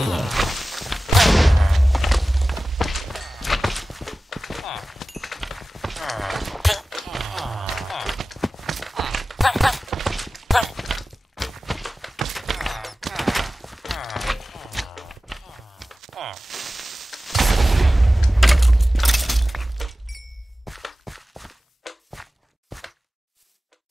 Oh.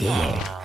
Yeah.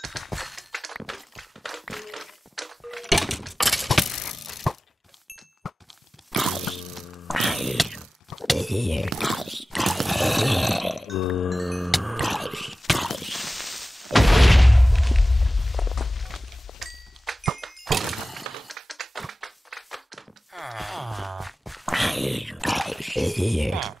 you.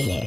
Yeah.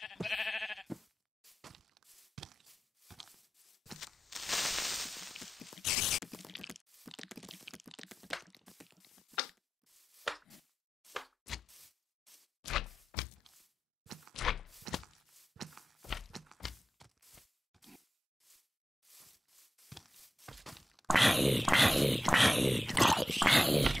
Hey, hey, hey, hey.